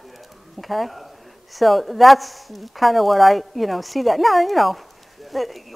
okay? So that's kind of what I, you know, see that. Now, you know,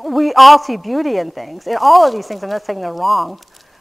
we all see beauty in things. And all of these things, I'm not saying they're wrong.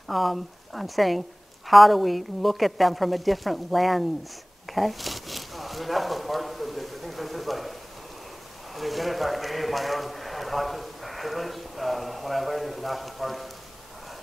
Um, I'm saying, how do we look at them from a different lens, okay? Uh, the national park subject, I think this is like an identifier of my own unconscious privilege. Um, when I learned that the national parks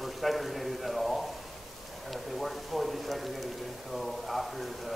were segregated at all, and that they weren't fully desegregated until after the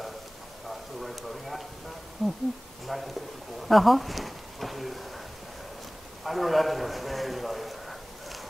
uh, Civil Rights Voting Act was passed in 1964, Uh-huh. which is, I being a very like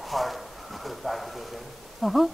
hard to put back to those in. Uh-huh.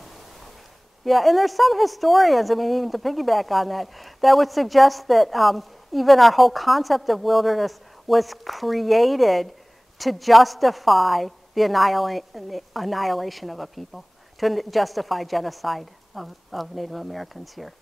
Yeah, and there's some historians, I mean, even to piggyback on that, that would suggest that um, even our whole concept of wilderness was created to justify the annihila- annihilation of a people, to justify genocide of, of Native Americans here.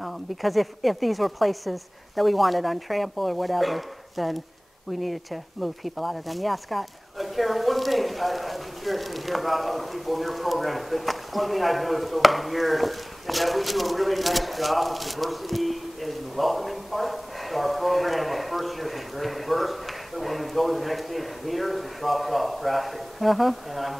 Um, because if, if these were places that we wanted untrampled or whatever, then we needed to move people out of them. Yeah, Scott? Uh, Karen, one thing, I- I'd be curious to hear about other people in their programs, but one thing I've noticed over the years is that we do a really nice job of diversity in the welcoming part. So our program, our first year is very diverse, but when we go to the next stage of leaders, it drops off drastically. Uh-huh. And I'm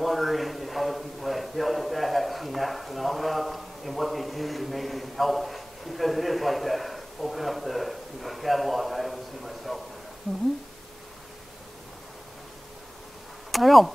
wondering if other people have dealt with that, have seen that phenomena, and what they do to maybe help, because it is like that, open up the, you know, catalog, I don't see myself in that. I don't know.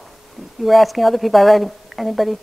You were asking other people, any- anybody?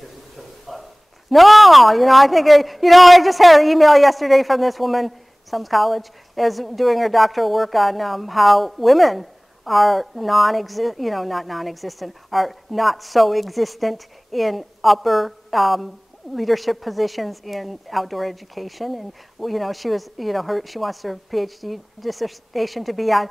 Guess it's just us. No, you know, I think, uh, you know, I just had an email yesterday from this woman, some college, is doing her doctoral work on um, how women are non-exist, you know, not non-existent, are not so existent in upper um, leadership positions in outdoor education. And, you know, she was, you know, her, she wants her PhD dissertation to be on,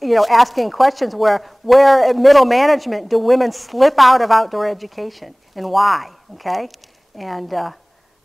you know, asking questions where, where at middle management do women slip out of outdoor education and why, okay? And, uh,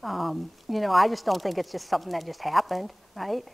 um, you know, I just don't think it's just something that just happened, right?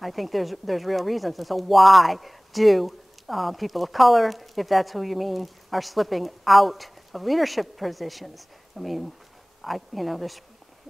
I think there's, there's real reasons. And so why do uh, people of color, if that's who you mean, are slipping out of leadership positions? I mean, I, you know, there's,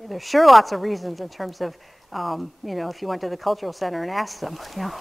there's sure lots of reasons in terms of, um, you know, if you went to the cultural center and asked them, you know.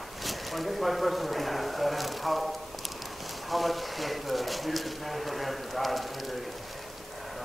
Well, I guess my would be is, uh, how, how much does the leadership training program integrate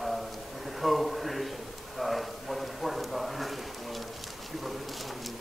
uh, with the co-creation of what's important about leadership for people with disabilities?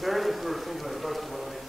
There is a sort of singular approach to what makes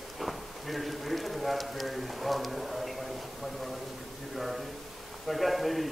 leadership leadership, and that's very normative, right? Like, like normative, you could argue. So I guess maybe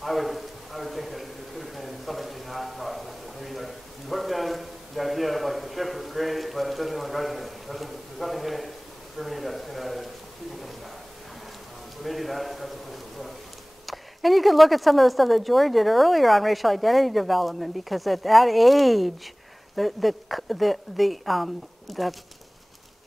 I would, I would think that there could have been something in that process, that maybe like, you hook them, the idea of like the trip was great, but it doesn't really resonate. It doesn't, there's nothing in it for me that's gonna keep me coming back. Um, so maybe that's, that's a place to look. And you can look at some of the stuff that Jory did earlier on racial identity development, because at that age, the, the, the, the, um, the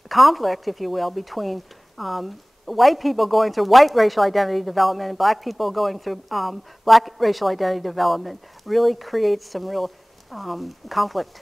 conflict, if you will, between um, white people going through white racial identity development and black people going through um, black racial identity development really creates some real um, conflict.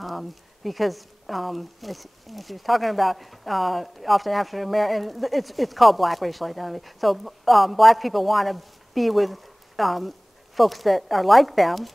Um, because um, as, as he was talking about, uh, often African American, it's, it's called black racial identity. So um, black people want to be with um, folks that are like them,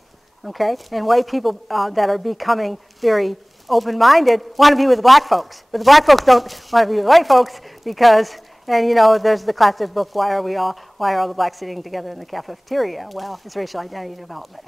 okay? And white people uh, that are becoming very open-minded want to be with black folks. But the black folks don't want to be with white folks because, and you know, there's the classic book, Why Are We All, Why Are All the Blacks Sitting Together in the Cafeteria? Well, it's racial identity development.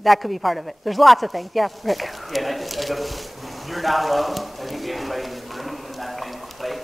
That could be part of it. There's lots of things. Yeah, Rick. Yeah, and I just, I go, you're not alone. I think everybody in this room is in that same place.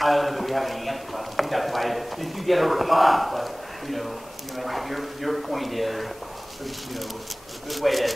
I don't know that we have any answers. I don't think that's why, if you get a response, but, you know, you know, I think your, your point is, you know, a good way to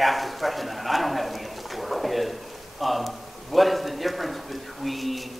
ask this question, and I don't have an answer for it, is, um, what is the difference between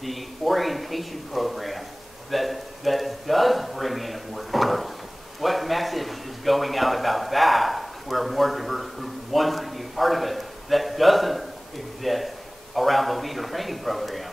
the orientation program that, that does bring in a more diverse what message is going out about that where a more diverse group wants to be a part of it that doesn't exist around the leader training program?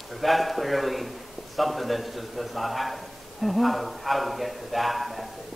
Because that's clearly something that just does not happen. How, mm-hmm. do, how do we get to that message?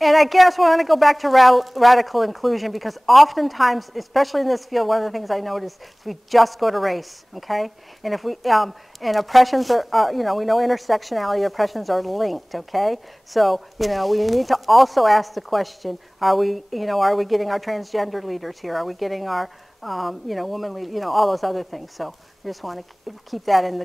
And I guess we want to go back to ra- radical inclusion because oftentimes, especially in this field, one of the things I notice is we just go to race, okay? And if we, um, and oppressions are, are, you know, we know intersectionality, oppressions are linked, okay? So, you know, we need to also ask the question, are we, you know, are we getting our transgender leaders here? Are we getting our, um, you know, women leaders, you know, all those other things. So I just want to keep that in the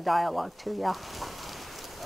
dialogue too, yeah.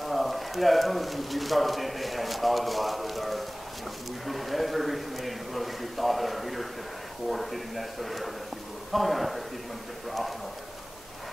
Uh, yeah, some of the, we the same thing in college a lot with our, you know, we moved very recently and really we thought that our leadership board didn't necessarily represent people who were coming on our trips even when were optional.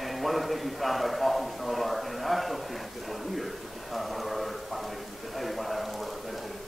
And one of the things we found by talking to some of our international students that were leaders, which is kind of one of our other populations, we said, hey, we want to have more represented,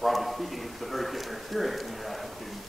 broadly speaking, it's a very different experience from international students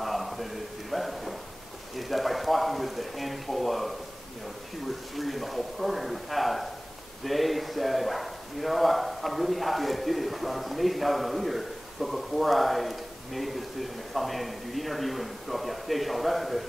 um, than it is the domestic students, is that by talking with the handful of, you know, two or three in the whole program we've had, they said, you know, I, I'm really happy I did it. Um, it's amazing how I'm a leader, but before I made the decision to come in and do the interview and fill out the application, all the rest of it,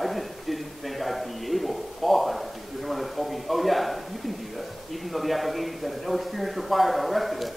I just didn't think I'd be able to qualify to do it. There's no one that told me, oh yeah, you can do this, even though the application said no experience required, all the rest of it.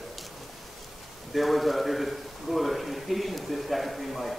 There was a there's a little bit of communication disconnect between like,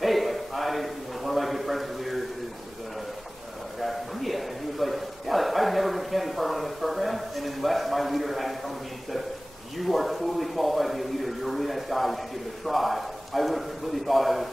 hey, like I, you know, one of my good friends is leader is, is a, a guy from India, and he was like, yeah, like, I've never been candidate part of this program, and unless my leader hadn't come to me and said, you are totally qualified to be a leader, you're a really nice guy, you should give it a try, I would have completely thought I was,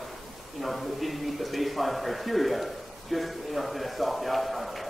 you know, didn't meet the baseline criteria, just, you know, in a self-doubt kind of way.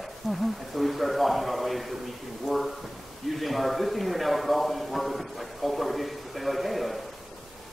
And so we started talking about ways that we can work using our existing leader network, but also just work with like cultural organizations to say like, hey, like,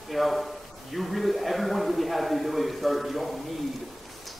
you know, you really, everyone really has the ability to start. You don't need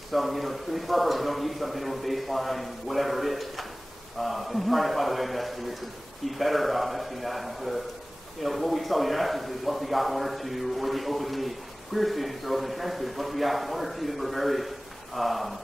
some, you know, these programs, you don't need some minimum baseline, whatever it is. Um, and trying to find a way that we could be better about messaging that and to, you know, what we tell the interactions is once we got one or two, or the openly queer students or openly trans students, once we got one or two that were very um,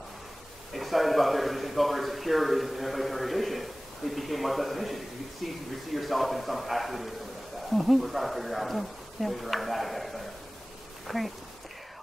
excited about their position, felt very secure in, in their place in the organization, it became much less an issue because you could see, you could see yourself in some past leader or something like that. We're trying to figure out Yeah. ways around that exact thing. Great.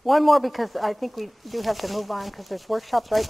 One more because I think we do have to move on because there's workshops, right?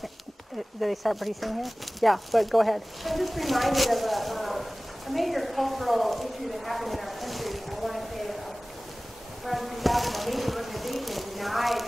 Do they start pretty soon here? Yeah, but go ahead. I'm just reminded of a, um, a major cultural issue that happened in our country. I want to say uh, around 2000, a major organization denied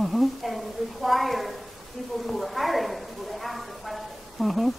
Mm-hmm. and require people who were hiring people to ask the questions. Mm-hmm.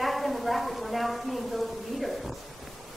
That demographic, we're now seeing those leaders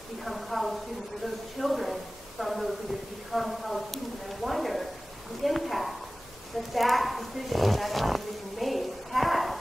become college students, or those children from those leaders become college students. And I wonder the impact that that decision and that decision made had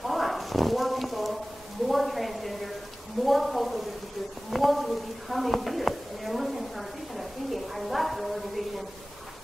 on more people, more transgender, more cultural differences, more who are becoming leaders. And I'm listening to the conversation, I'm thinking, I left the organization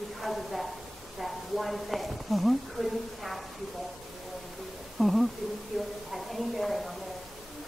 because of that, that one thing. Mm-hmm. Couldn't ask people the organization. Didn't feel it had any bearing on their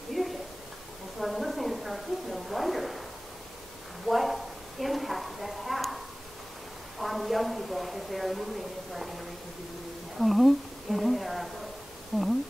leadership. And so I'm listening to the conversation, I'm wondering, what impact that have on young people as they're moving into our generation to leaders now mm-hmm. in, mm-hmm. in our employees?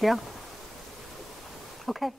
Yeah. Okay.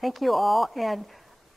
Thank you all. And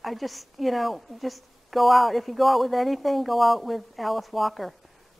I just, you know, just go out, if you go out with anything, go out with Alice Walker,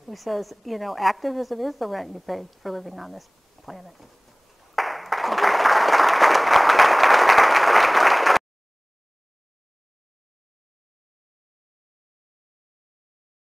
who says, you know, activism is the rent you pay for living on this planet.